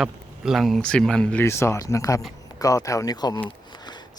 ครับลังสิมันรีสอร์ทนะครับ ก็แถวนิคม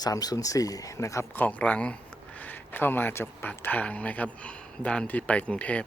304 นะครับของรังเข้ามาจากปากทางนะครับ ด้านที่ไปกรุงเทพ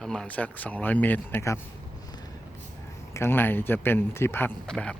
ประมาณสัก 200 เมตรนะครับ ข้างในจะเป็นที่พักแบบ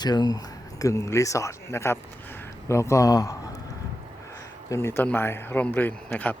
เชิงกึ่งรีสอร์ทนะครับ แล้วก็จะมีต้นไม้ร่มรื่นนะครับ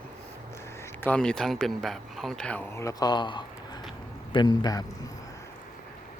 ก็มีทั้งเป็นแบบห้องแถวแล้วก็เป็นแบบ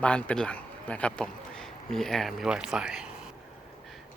บ้านเป็นหลังนะครับผมมีแอร์มี Wi-Fi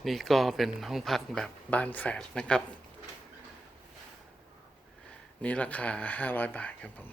นี่ก็เป็นห้องพักแบบบ้านแฝดนะครับ นี่ราคา 500 บาทครับผม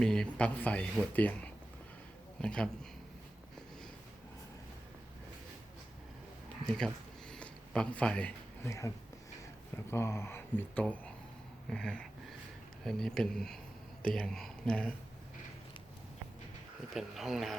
มีปลั๊กไฟหัวเตียงนะครับ นี่ครับปลั๊กไฟนะครับ แล้วก็มีโต๊ะนะฮะอันนี้เป็นเตียงนะฮะ นี่เป็นห้องน้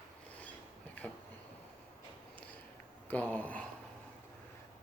ำนะครับ ก็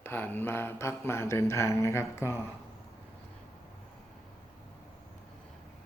ผ่านมาพักมาเดินทางนะครับก็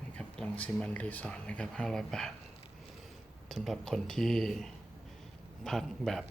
นี่ครับลังสิมันรีสอร์ทนะครับ 500 บาทสำหรับคนที่พักแบบ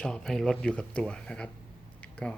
ชอบให้รถอยู่กับตัวนะครับ ก็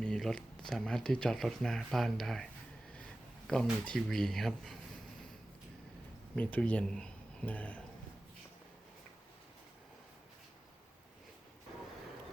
มีรถสามารถที่จอดรถหน้าบ้านได้ ก็มีทีวีครับ มีตู้เย็นนะ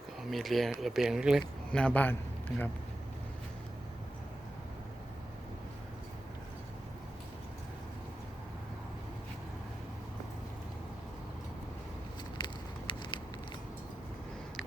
ก็มีเรียงระเบียงเล็กๆ หน้าบ้านนะครับ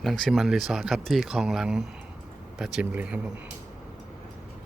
ลังสิมันรีสอร์ทครับที่คลองลังปราจิมบุรีครับผม